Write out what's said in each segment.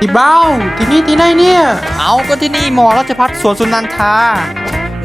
พี่เบ้าที่นี่ที่ไหนเนี่ย เอาก็ที่นี่มอราชพัฒสวนสุนันทา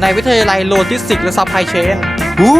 ในวิทยาลัยโลจิสติกส์และซัพพลายเชนอู้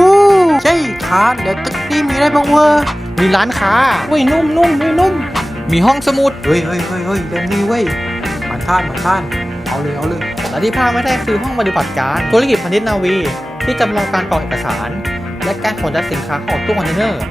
ใช่ทานเดี๋ยวตึกนี่มีอะไรบ้างเวะมีร้านค้าเว้ยนุ่มนุ่มเว้ยนุ่ม มีห้องสมุด เฮ้ยเฮ้ยเฮ้ยเฮ้ยเรื่องนี้เว้ยมันท่านมันท่าน เอาเลยเอาเลยและที่พลาดไม่ได้คือห้องปฏิบัติการธุรกิจพาณิชย์นาวี ที่จำลองการกรอกเอกสาร และการขนย้ายสินค้าออกตู้คอนเทนเนอร์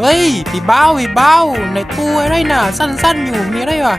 เฮ้ยพี่เบ้าพี่เบ้าในตู้อะไรน่ะสั้นๆอยู่มีอะไรวะ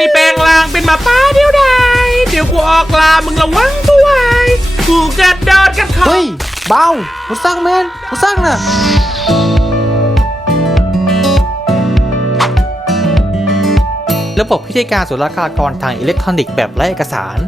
นนี้แปลงร่างเป็นหมาป้าเดียวดายเดี๋ยวกูออกลามึงระวังด้วยกูกระโดดกันเขาเฮ้ยเบ้ากูสร้างแมนกูสร้างน่ะระบบพิธีการศุลกากรทางอิเล็กทรอนิกส์แบบไร้เอกสาร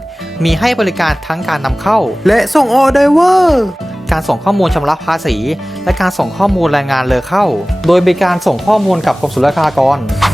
มีให้บริการทั้งการนำเข้า และส่งออเดอร์เวอร์การส่งข้อมูลชำระภาษี และการส่งข้อมูลแรงงานเลอเข้า โดยมีการส่งข้อมูลกับกรมศุลกากรเ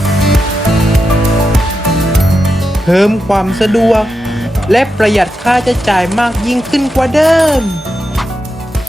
พิ่มความสะดวก และประหยัดค่าใช้จ่ายมากยิ่งขึ้นกว่าเดิม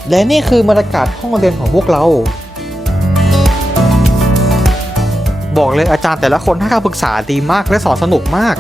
และนี่คือบรรยากาศห้องเรียนของพวกเรา บอกเลยอาจารย์แต่ละคนให้คำปรึกษาดีมากและสอนสนุกมาก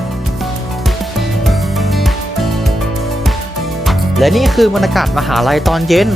และนี่คือบรรยากาศมหาลัยตอนเย็น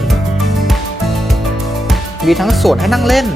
มีทั้งสวนให้นั่งเล่น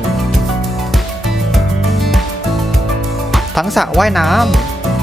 ทั้งสระว่ายน้ำ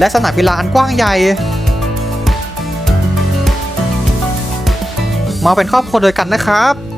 และสนามกีฬาอันกว้างใหญ่ มาเป็นครอบครัวเดียวกันนะครับ